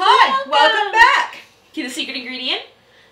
Hi, welcome back. to the secret ingredient,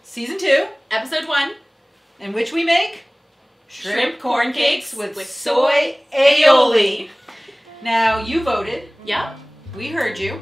Season two, episode one. in which we make Shrimp corn cakes with soy aioli. Now you voted. Yep. We heard you.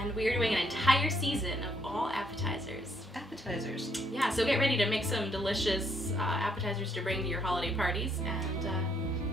And we are doing an entire season of all appetizers. Appetizers. Yeah, so get ready to make some delicious uh, appetizers to bring to your holiday parties. And uh,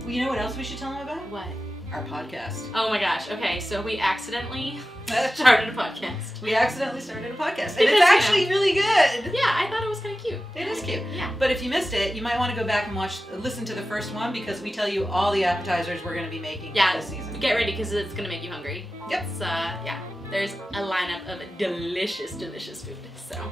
Well, you know what else we should tell them about? what? Our podcast. Oh my gosh. Okay, so we accidentally started a podcast. we accidentally started a podcast, and Because, you it's know. actually really good. Yeah, I thought it was kind of cute. It is cute. Yeah. But if you missed it, you might want to go back and watch, listen to the first one because we tell you all the appetizers we're going to be making Yeah, this season. Get ready because it's gonna make you hungry. Yep. It's, uh, yeah. There's a lineup of delicious, delicious food. So,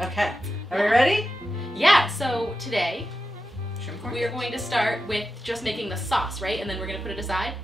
Okay. Are we ready? yeah. So today Shrimp corn we are going to start with just making the sauce, right? And then we're gonna put it aside.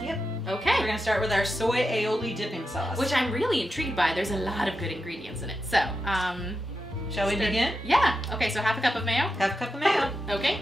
Yep. Okay. We're going to start with our soy aioli dipping sauce. Which I'm really intrigued by. There's a lot of good ingredients in it. So, um, Shall we start- begin? Yeah. Okay. So half a cup of mayo. Half a cup of mayo. Okay.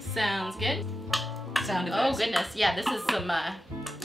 Sounds good. Sound Oh effects. goodness. Yeah. This is some, uh,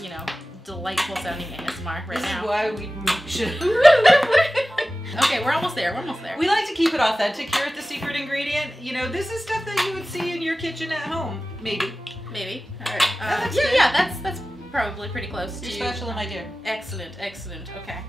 you know, delightful sounding ASMR right This now. is why we should. okay, we're almost there. We're almost there. we like to keep it authentic here at the secret ingredient. You know, this is stuff that you would see in your kitchen at home, maybe. Maybe. All right. Uh, yeah, good. yeah, that's that's probably pretty close You're to. special, my dear. Excellent, excellent. Okay.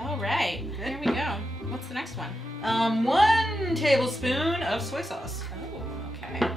All right. Good. Here we go. What's the next one? Um, one tablespoon of soy sauce. Oh, okay.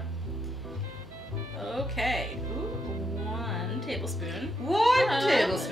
Okay. Ooh, one tablespoon. One of tablespoon.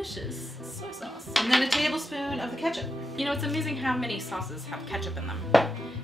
Delicious soy sauce. And then a tablespoon of the ketchup. You know, it's amazing how many sauces have ketchup in them.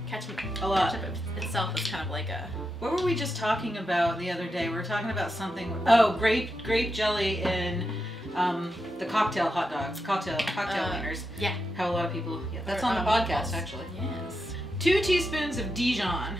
Ketchup, A lot. ketchup itself is kind of like a. What were we just talking about the other day? We were talking about something. Oh, grape grape jelly in um, the cocktail hot dogs, cocktail cocktail Uh, wieners. yeah. How a lot of people. Yeah, that's Or, on the um, podcast actually. Yes. Two teaspoons of Dijon.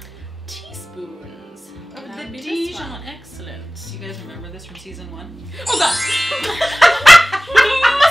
Teaspoons. That the would be this Dijon. Excellent. You guys remember this from season one? Oh god!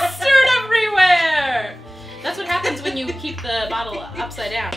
Mustard everywhere! That's what happens when you keep the bottle upside down.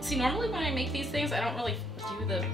See, normally when I make these things, I don't really do the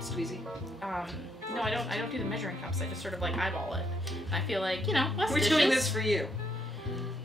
Squeezy. um. No, I don't. I don't do the measuring cups. I just sort of like eyeball it. I feel like you know, We're dishes. doing this for you.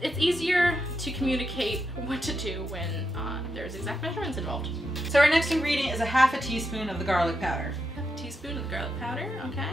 It's easier to communicate what to do when uh, there's exact measurements involved. So our next ingredient is a half a teaspoon of the garlic powder. Half a teaspoon of garlic powder. Okay.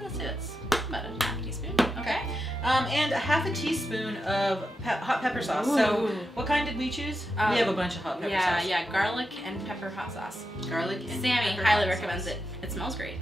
Let's say that's about a half teaspoon. Okay. Um, and a half a teaspoon of pe- hot pepper sauce. So what kind did we choose? Um, we have a bunch of hot pepper yeah, sauce. yeah, garlic and pepper hot sauce. Garlic and Sammy highly recommends sauce. it. It smells great.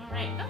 All right. Oh.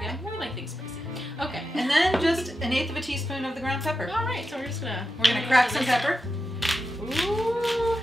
There we go. We like things spicy. Okay. And then just an eighth of a teaspoon of the ground pepper. All right. So we're just gonna We're gonna crack some pepper. Ooh.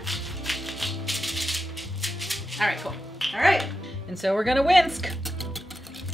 All right. Cool. All right. And so we're gonna whisk.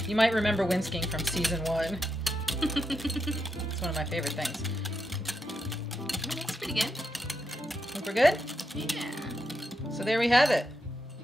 You might remember whisking from season one. It's one of my favorite things. That's pretty good. Think we're good? Yeah. So there we have it.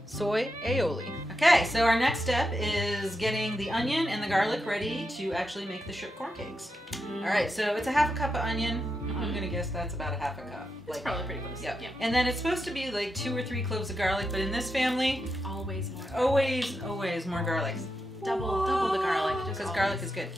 Soy aioli. Okay, so our next step is getting the onion and the garlic ready to actually make the shrimp corn cakes. All right, so it's a half a cup of onion. I'm Mhm. gonna guess that's about a half a cup. It's probably pretty close. Yep. Yeah. And then it's supposed to be like two or three cloves of garlic, but in this family, Always more. always, always more garlic. Double, double the garlic. Because garlic is good.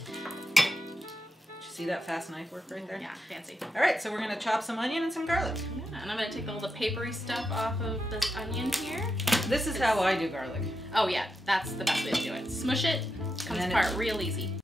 See that fast knife work right there? Yeah, fancy. All right, so we're gonna chop some onion and some garlic. Yeah, and I'm gonna take all the papery stuff off of this onion here. This is how I do garlic. Oh yeah, that's the best way to do it. Smush it, comes apart real easy.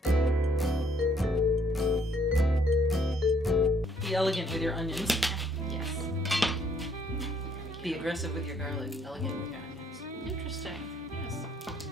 Be elegant with your onions. Yes. Be aggressive with your garlic. Elegant with your onions. Interesting. Yes.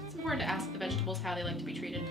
It's important to ask the vegetables how they like to be treated.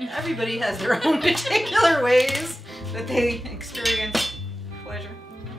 Everybody has their own particular ways that they experience pleasure.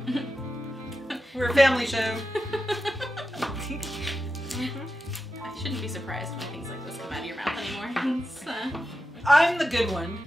We're a family show. I shouldn't be surprised when things like this come out of your mouth anymore. Uh, I'm the good one.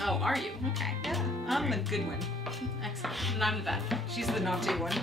Oh, are you? Okay. Yeah, I'm the good one. Excellent. And I'm the bad. She's the naughty one.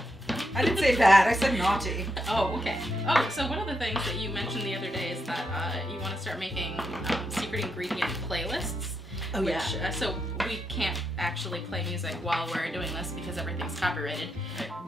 I didn't say bad, I said naughty. Oh, okay. Oh, so one of the things that you mentioned the other day is that uh, you want to start making um, secret ingredient playlists. Oh, which, yeah. Uh, so we can't actually play music while we're doing this because everything's copyrighted.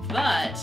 But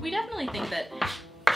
we definitely think that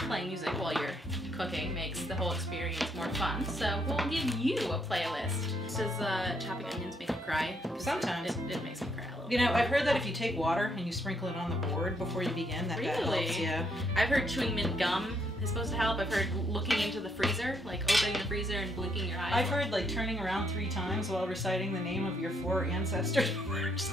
playing music while you're cooking makes the whole experience more fun. So we'll give you a playlist. Does uh, chopping onions make a cry. Sometimes. It, it makes me cry a little. You know, I've heard that if you take water and you sprinkle it on the board before you begin, that that Really? helps. Yeah. I've heard chewing mint gum is supposed to help. I've heard looking into the freezer, like opening the freezer and blinking your eyes. I've heard like turning around three times while reciting the name of your four ancestors. Just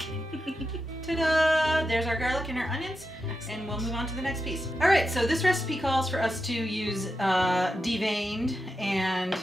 kidding. Ta-da! There's our garlic and our onions, and we'll move on to the next piece. All right, so this recipe calls for us to use uh, deveined and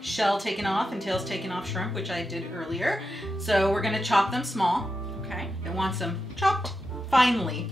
shell taken off and tails taken off shrimp, which I did earlier. So we're gonna chop them small. Okay. It wants them chopped finely.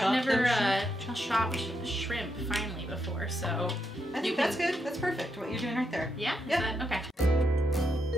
I've never uh, shrimp. chopped shrimp finely before, so I think can- that's good. That's perfect. What you're doing right there. yeah. Yeah. that- okay.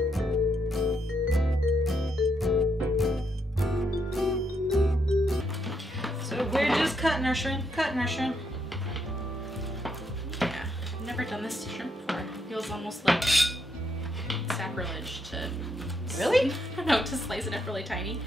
So we're just cutting our shrimp, cutting our shrimp. Yeah. I've never done this to shrimp before. It feels almost like sacrilege to. Really? I don't know to slice it up really tiny.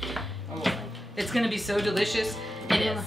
Oh, my. it's gonna be so delicious. It is.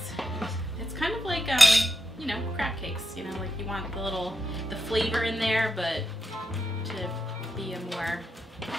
Kind of like um, you know, crab cakes. You know, like you want the little the flavor in there, but to be a more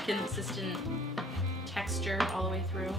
consistent texture all the way through.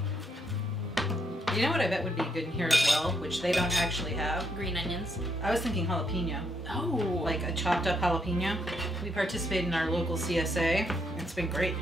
You know what I bet would be good in here as well, which they don't actually have. Green onions. I was thinking jalapeno, Oh, like a chopped up jalapeno. We participate in our local CSA. It's been great.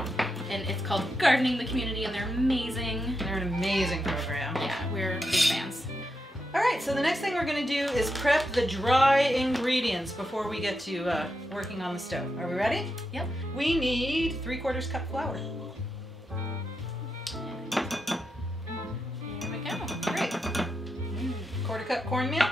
and it's called Gardening the Community, and they're amazing. They're an amazing program. Yeah, we're big fans. All right, so the next thing we're gonna do is prep the dry ingredients before we get to uh, working on the stove. Are we ready? Yep. We need three quarters cup flour. Here we go. Great. Mm. Quarter cup cornmeal.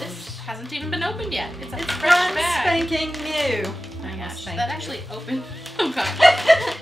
This hasn't even been opened yet. It's a It's fresh bag. spanking new. Oh my gosh, that actually opened. Oh god.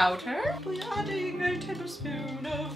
powder. We're adding a tablespoon of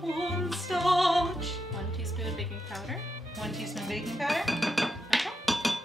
cornstarch. One teaspoon of baking powder. One teaspoon baking powder. Okay.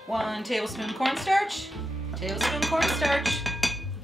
One tablespoon cornstarch. Tablespoon cornstarch.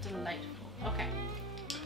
Delightful. Okay.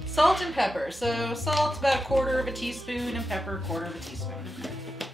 Salt and pepper. So salt about a quarter of a teaspoon and pepper a quarter of a teaspoon.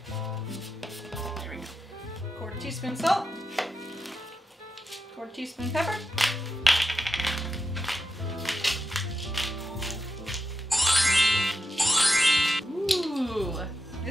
There we go. Quarter teaspoon salt. Quarter teaspoon pepper.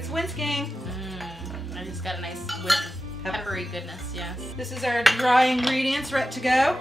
It's whisking. Mm, I just got a nice whiff of Pepper. peppery goodness, yes. This is our dry ingredients ready to go.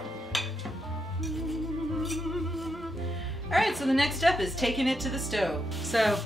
All right, so the next step is taking it to the stove. So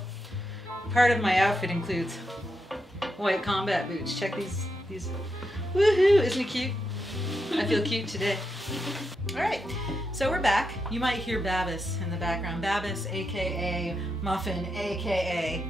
part of my outfit includes white combat boots. Check these, these, woohoo, isn't it cute? I feel cute today. All right, so we're back. You might hear Babis in the background. Babis, AKA Muffin, AKA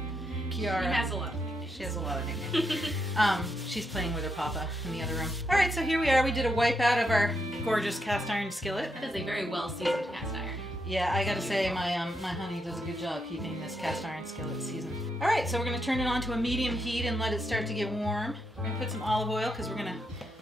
Kiara. Has a lot of nicknames. She has a lot of nicknames. um, she's playing with her papa in the other room. All right, so here we are. We did a wipe out of our gorgeous cast iron skillet. That is a very well seasoned cast iron. Yeah, I gotta say my um, my honey does a good job keeping this cast iron skillet seasoned. All right, so we're gonna turn it on to a medium heat and let it start to get warm. We're gonna put some olive oil because we're gonna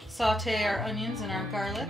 saute our onions and our garlic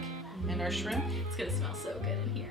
and our shrimp. It's gonna smell so good in here.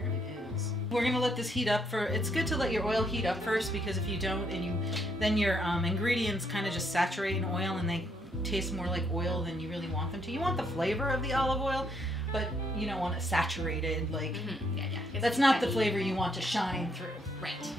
Is. We're gonna let this heat up for. It's good to let your oil heat up first because if you don't, and you, then your um, ingredients kind of just saturate in oil and they taste more like oil than you really want them to. You want the flavor of the olive oil, but you don't want it saturated. Like Mm-hmm. Yeah, yeah. That's not the flavor you want to shine through. Right.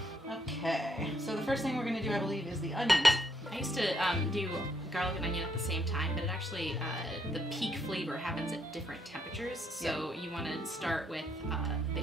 Okay. So the first thing we're gonna do, I believe, is the onions. I used to um, do garlic and onion at the same time, but it actually uh, the peak flavor happens at different temperatures. So you want to start with uh, the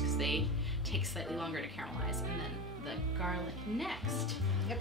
because they take slightly longer to caramelize, and then the garlic next. Yep.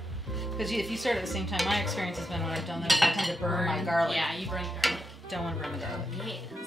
Because if you start at the same time, my experience has been when I've done that, I tend to burn my garlic. Yeah, you burn the garlic. Don't want to burn the garlic. Yes.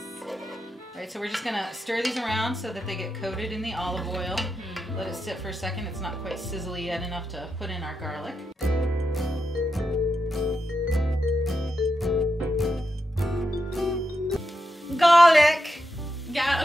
All right, so we're just gonna stir these around so that they get coated in the olive oil. Mhm. Let it sit for a second. It's not quite sizzly yet enough to put in our. Garlic!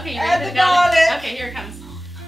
Okay. You Add ready for the garlic? garlic. Okay. Here it comes.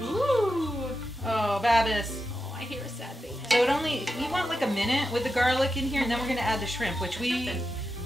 Ooh! Oh, Babis. Oh, I hear a sad baby. So it only, you want like a minute with the garlic in here, and then we're gonna add the shrimp, which we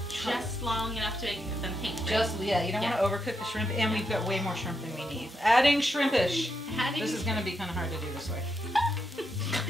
just long enough to make them pink. right? just, yeah, you don't Yeah. wanna overcook the shrimp, and we've got way more shrimp than we need. Adding shrimpish. Adding- This is gonna be kind of hard to do this way.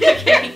okay.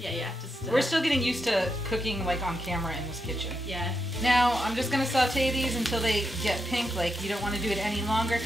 Yeah, yeah. Just We're still getting used to cooking like on camera in this kitchen. yeah. Now I'm just gonna saute these until they get pink. Like you don't want to do it any longer.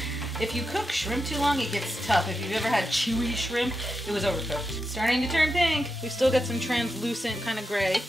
If you cook shrimp too long, it gets tough. If you've ever had chewy shrimp, it was overcooked. It's starting to turn pink. We've still got some translucent kind of gray.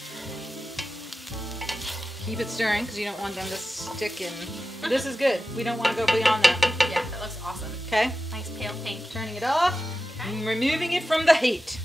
Keep it stirring because you don't want them to stick in. This is good. We don't want to go beyond that. Yeah, that looks awesome. Okay, Nice pale pink. turning it off Okay. and removing it from the heat.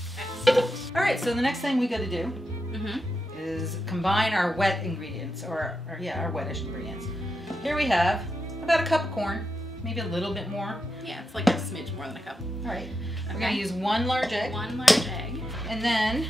Excellent. All right, so the next thing we got to do Mm-hmm. is combine our wet ingredients, or, or yeah, our wettish ingredients. Here we have about a cup of corn, maybe a little bit more. Yeah, it's like a smidge more than a cup. All right, we're gonna use one large egg, One large egg. and then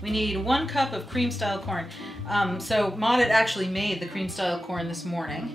we need one cup of cream style corn. Um, so Maud had actually made the cream style corn this morning,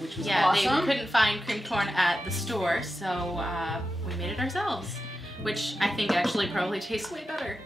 which was Yeah, awesome. they couldn't find cream corn at the store, so uh, we made it ourselves, which I think actually probably tastes way better.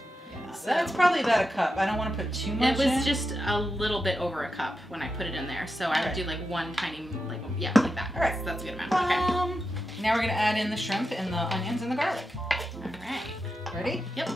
So- That's probably about a cup. I don't want to put too much. It was in. just a little bit over a cup when I put it in there, so I would do like one tiny, like yeah, like that. Alright. That's, that's a good amount. Okay. Um, now we're gonna add in the shrimp and the onions and the garlic. All right. Ready? Yep.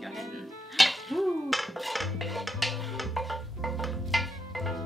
Go ahead and. Woo.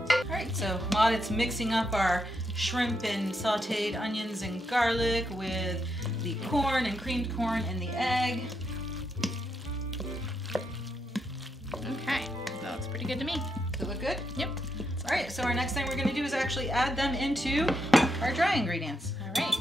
All right, so Maud, it's mixing up our shrimp and sauteed onions and garlic with the corn and creamed corn and the egg. Okay. That looks pretty good to me. Does it look good? Yep. All right, so our next thing we're gonna do is actually add them into our dry ingredients. All right.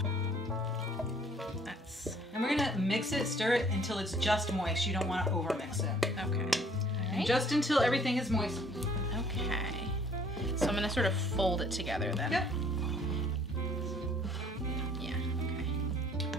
That's And we're gonna mix it, stir it until it's just moist. You don't wanna overmix it. okay. All right. Just until everything is moist. Okay. So I'm gonna sort of fold it together then. Yep. Yeah. Okay.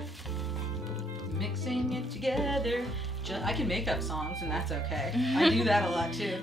Mixing it together. Ju- I can make up songs and that's okay. I do that a lot too.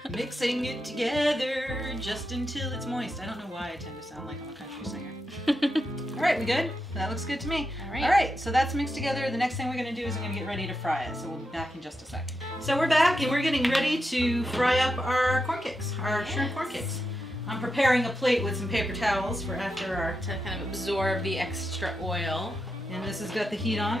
Mixing it together just until it's moist. I don't know why I tend to sound like I'm a country singer. All right, we good? That looks good to me. All right. All right, so that's mixed together. The next thing we're gonna do is I'm gonna get ready to fry it. So we'll be back in just a second. So we're back and we're getting ready to fry up our corn cakes, our shrimp corn cakes. I'm preparing a plate with some paper towels for after our, to kind of absorb the extra oil. and this has got the heat on,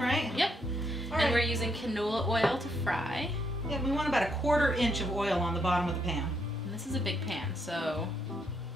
right? Yep. All And right. we're using canola oil to fry. Yeah, we want about a quarter inch of oil on the bottom of the pan. And this is a big pan, so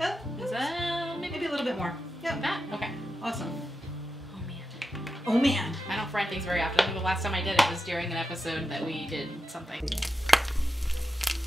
Yep. is that maybe Maybe a little bit more. Yeah. that? Okay. Awesome. Oh man. Oh man. I don't fry things very often. I think the last time I did it was during an episode that we did something.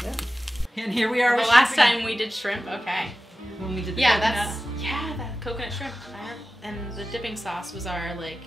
Yeah. And here we are. The last again. time we did shrimp, okay. when we did the Yeah, coconut. that's yeah, that coconut shrimp. And the dipping sauce was our like.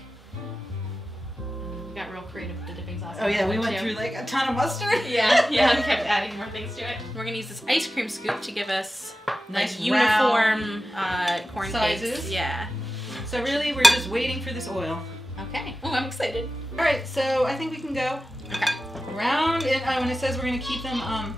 We got real creative with the dipping sauce. Oh yeah, we went too. through like a ton of mustard. Yeah, yeah, we kept adding more things to it. We're gonna use this ice cream scoop to give us Nice like uniform uh, corn sizes. cakes. Yeah. So really, we're just waiting for this oil. Okay. Oh, I'm excited. All right, so I think we can go Okay. around and uh, when it says we're gonna keep them um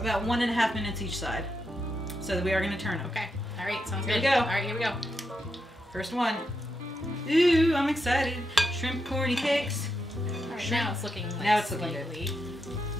about one and a half minutes each side. So that we are gonna turn them. Okay. All right. Sounds Here we good. To go. All right. Here we go. First one. Ooh, I'm excited. Shrimp corny cakes. Right. Shrimp. Now it's looking like Now it's looking good.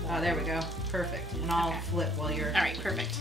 Oh, there we go. Perfect. And I'll Okay. flip while you're. All right. Perfect.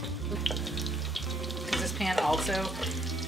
Because this pan also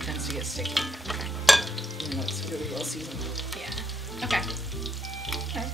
tends to get sticky. Even though it's really well seasoned. Yeah. Okay. Okay.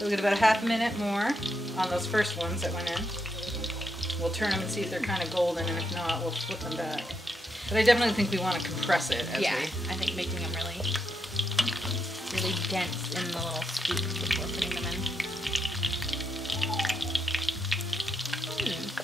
So we get about a half a minute more on those first ones that went in. We'll turn them and see if they're kind of golden, and if not, we'll flip them back. But I definitely think we want to compress it as yeah. we. I think making them really, really dense in the little scoops before putting them in. Hmm.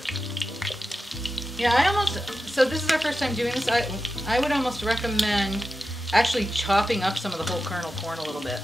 Yeah, I almost. So this is our first time doing this. I I would almost recommend actually chopping up some of the whole kernel corn a little bit.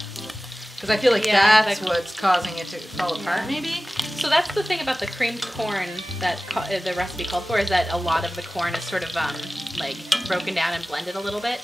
Because I feel like Yeah, that's what's causing it to fall apart, Yeah. maybe. So that's the thing about the creamed corn that uh, the recipe called for is that a lot of the corn is sort of um, like broken down and blended a little bit,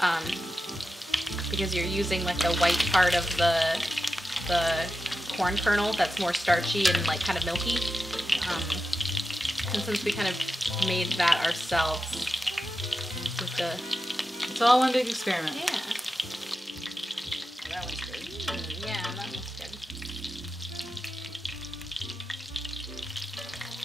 um, because you're using like the white part of the the corn kernel that's more starchy and like kind of milky. Um, and since we kind of made that ourselves It's all one big experiment. yeah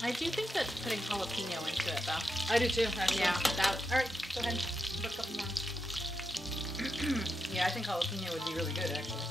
I do think that putting jalapeno into it though. I do too, actually. Yeah, that All right, go ahead. Put a couple more. yeah, I think jalapeno would be really good actually.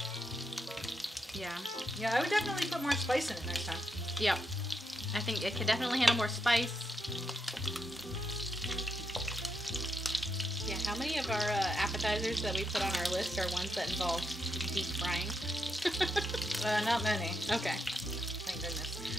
Yeah. Yeah, I would definitely put more spice in it next time. Yep. I think it could definitely handle more spice. Yeah, how many of our uh, appetizers that we put on our list are ones that involve deep frying? Uh, not many. okay.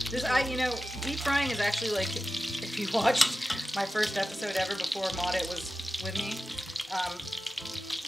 Thank goodness. This, I, you know, deep frying is actually like, if you watched my first episode ever before Maudit was with me, um,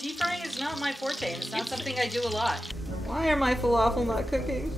deep frying is not my forte, and it's not something I do a lot. Why are my falafel not cooking?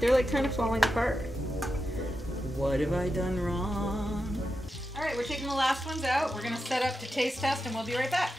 They're like kind of falling apart. What have I done wrong? All right, we're taking the last ones out. We're gonna set up to taste test, and we'll be right back.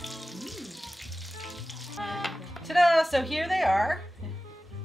Ta-da! So here they are,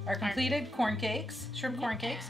our completed corn cakes, shrimp corn cakes,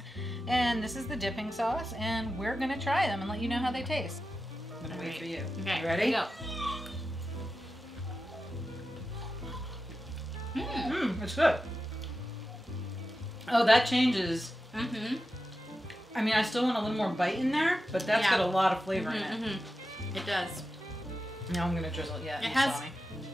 and this is the dipping sauce, and we're gonna try them and let you know how they taste. I'm gonna wait Alright. for you. Okay. You ready? Go. Mm. Mmm, it's good. Oh, that changes. Mm-hmm. I mean, I still want a little more bite in there, but that's Yeah. got a lot of flavor in Mm-hmm, it. mm-hmm. It does. Now I'm gonna drizzle. Yeah, It you has- saw me.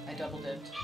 I double dipped. It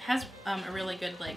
has um, a really good like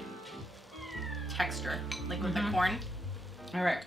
texture, like with Mhm. the corn. All right,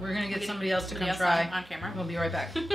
we're gonna get Get somebody else to come else try. on, on camera. We'll be right back.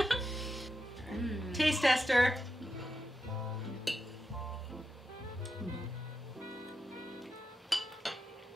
Mm. Taste tester.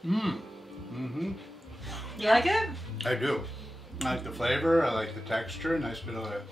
Mmm. Mm-hmm. You like it? I do. I like the flavor. I like the texture. Nice bit of a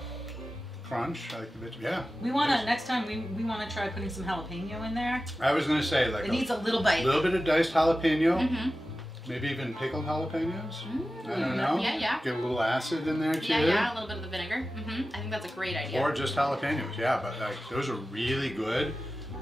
crunch. I like the bit. Yeah. We wanna next time we we wanna try putting some jalapeno in there. I was gonna say like It a needs a little bite. A little bit of diced jalapeno, Mm-hmm. Maybe even pickled jalapenos. I Mm, don't know. Yeah, yeah. Get a little acid in there too. Yeah, yeah, a little bit of the vinegar. Mm -hmm. I think that's a great idea. Or just jalapenos. Yeah, but like those are really good.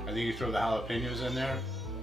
I think you throw the jalapenos in there,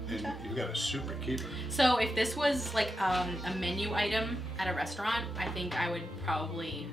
and Okay. you've got a super keeper. so if this was like um, a menu item at a restaurant, I think I would probably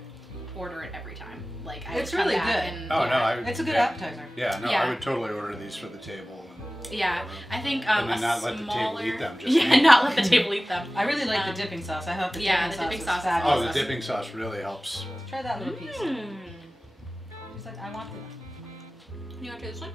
order it every time. Like I It's would really good. And, Oh yeah. no, I. It's a good yeah. appetizer. Yeah, no, Yeah. I would totally order these for the table. And, Yeah, I think um, And then a not let the table smaller. eat them, just yeah, eat. not let the table eat them. I really like Um, the dipping sauce. I hope the yeah, dipping the sauce dipping is sauce is fabulous. oh, the dipping sauce really helps. Let's Try that little piece. Mm. She's like, I want the. You want to try this one?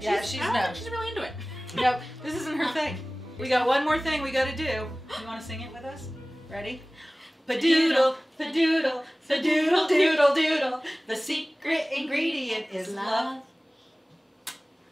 yeah, she's oh, no. she's really into it. Nope, this isn't her thing. We got one more thing we gotta do. You wanna sing it with us? Ready? Fadoodle, fadoodle, fadoodle, doodle, doodle. Doodle. The secret ingredient is love.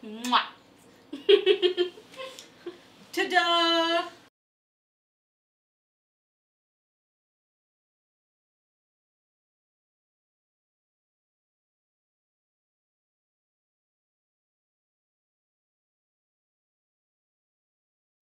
Mwah. Ta-da!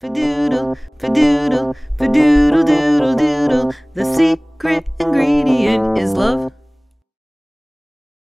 Fadoodle, fadoodle, fadoodle, doodle, doodle. The secret ingredient is love.